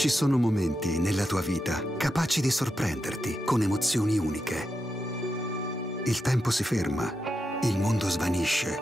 Ci sono momenti nella tua vita capaci di sorprenderti con emozioni uniche. Il tempo si ferma, il mondo svanisce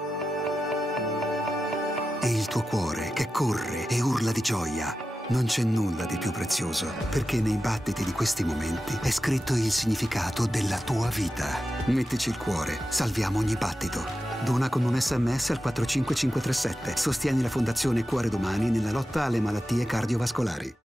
e il tuo cuore che corre e urla di gioia. Non c'è nulla di più prezioso, perché nei battiti di questi momenti è scritto il significato della tua vita. Mettici il cuore, salviamo ogni battito. Dona con un sms al 45537. Sostieni la Fondazione Cuore Domani nella lotta alle malattie cardiovascolari.